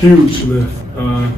Huge lift. Uh,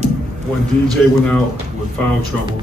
when DJ went out with foul trouble,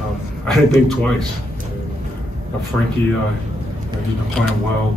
um, I didn't think twice. Uh, Frankie, uh, he's been playing well.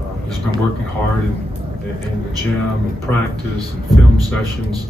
Uh, he's been working hard in, in, the gym and practice and film sessions,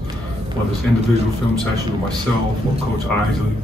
whether it's individual film sessions with myself or Coach Eisley,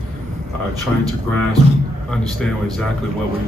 uh, trying to grasp, understand exactly what we,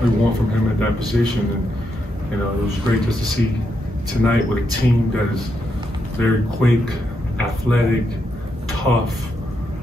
we want from him at that position. And, you know, it was great just to see tonight with a team that is very quick, athletic, tough,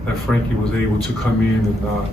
that Frankie was able to come in and uh,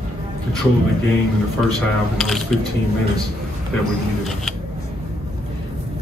control the game in the first half in those 15 minutes that we needed.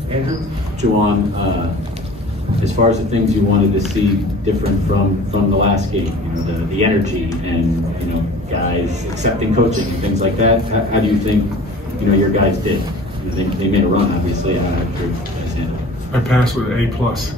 Andrew? Juwan, uh, as far as the things you wanted to see different from from the last game, you know, the, the energy and you know guys accepting coaching and things like that. How, how do you think you know your guys did? You know, they, they made a run, obviously. How did you guys handle it? I passed with an A plus,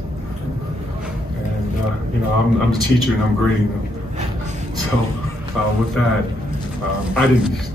uh, you know I'm, I'm the teacher and I'm grading them. So uh, with that, um, I didn't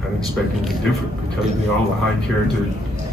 I didn't expect anything different because they're all high character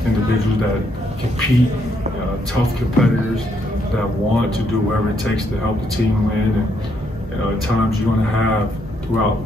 individuals that compete, uh, tough competitors that want to do whatever it takes to help the team win. And you know, at times you're going to have throughout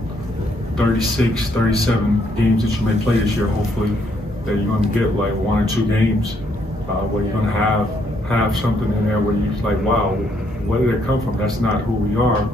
36, 37 games that you may play this year, hopefully, that you're going to get like one or two games uh, where you're going to have have something in there where you're like, wow, where did it come from? That's not who we are,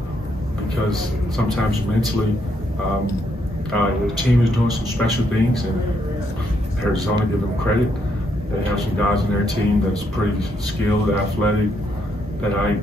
because sometimes mentally, um, uh, the team is doing some special things, and Arizona give them credit. They have some guys in their team that's pretty skilled, athletic, that I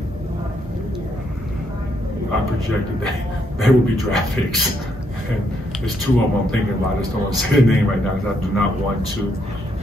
I projected they, they will be draft picks. And there's two of them I'm thinking about. I just don't want to say the name right now because I do not want to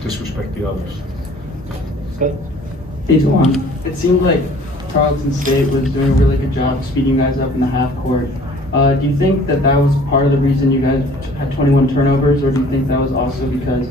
disrespect the others. Good. Hey, Juwan. It seemed like Tarleton State was doing a really good job speeding guys up in the half court. Uh, do you think that that was part of the reason you guys had 21 turnovers, or do you think that was also because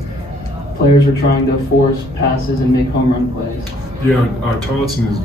players were trying to force passes and make home run plays? Yeah, our Tarleton is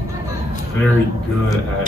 very good at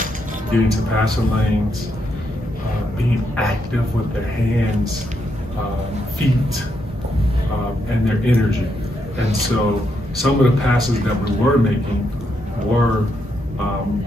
getting to passing lanes, uh, being active with their hands, um, feet, um, and their energy. And so some of the passes that we were making were, um,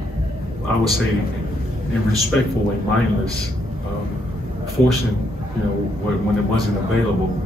I would say, in respectful way, mindless, um, forcing, you know, when, it wasn't available.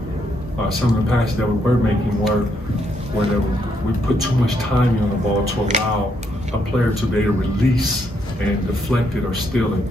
Uh, some of the passes that we were making were where we put too much time on the ball to allow a player to be able to release and deflect it or steal it.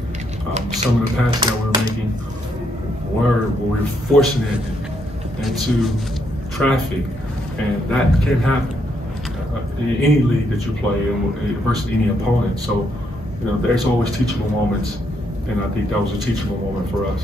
Um, some of the passes that we were making were where we were forcing it into traffic and that can happen in any league that you play in versus any opponent. So, you know, there's always teachable moments, and I think that was a teachable moment for us.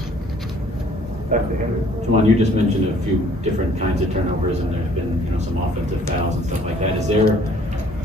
Juwan, you just mentioned a few different kinds of turnovers, and there have been, you know, some offensive fouls and stuff like that. Is there,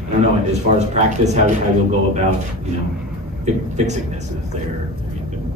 I don't know, as far as practice, how, how you'll go about, you know, fi fixing this? Is there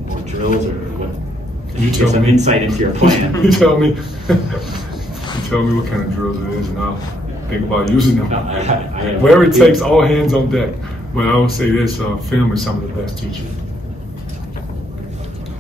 more drills or what? You tell some me. insight into your plan. you tell me. you tell me what kind of drills it is, and I'll think about using them. No, I, I, Wherever it takes, all hands on deck. But I would say this: uh, film is some of the best teachers.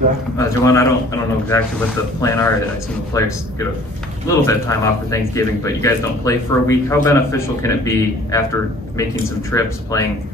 Uh, Juwan, I don't, I don't know exactly what the plan are. I've seen the players get a little bit of time off for Thanksgiving, but you guys don't play for a week. How beneficial can it be after making some trips, playing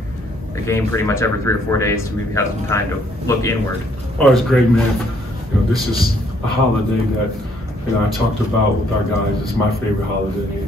a game pretty much every three or four days to maybe have some time to look inward? Oh, it's great, man. You know, this is a holiday that you know I talked about with our guys. It's my favorite holiday.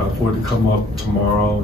Uh, for it to come up tomorrow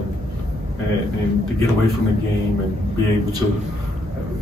and, and, and to get away from the game and be able to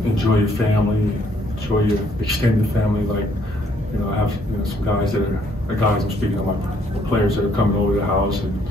enjoy your family, enjoy your extended family. Like, you know, I have you know some guys that are the guys I'm speaking of, my players that are coming over the house and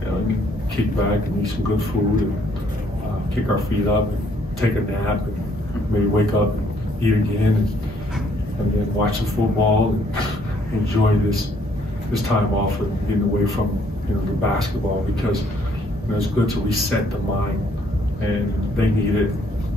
you know kick back and eat some good food and uh, kick our feet up and take a nap and maybe wake up and eat again and, and then watch some football and enjoy this this time off and getting away from you know the basketball because you know, it's good to reset the mind and they need it.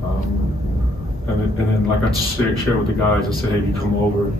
Um, and, and then, like I shared, with the guys, I said, hey, you come over,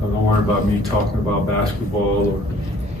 don't worry about me talking about basketball, or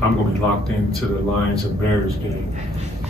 I'm going to be locked into the Lions and Bears game.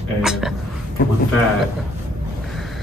And with that,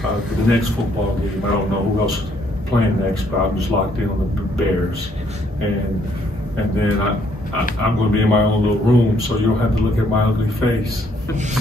uh, the next football game, I don't know who else playing next, but I'm just locked in on the Bears. And and then I, I, am going to be in my own little room, so you don't have to look at my ugly face.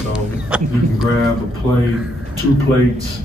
So you can grab a plate, two plates,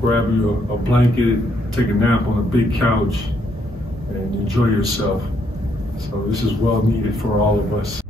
grab you a, a blanket, take a nap on a big couch, and enjoy yourself. So this is well needed for all of us.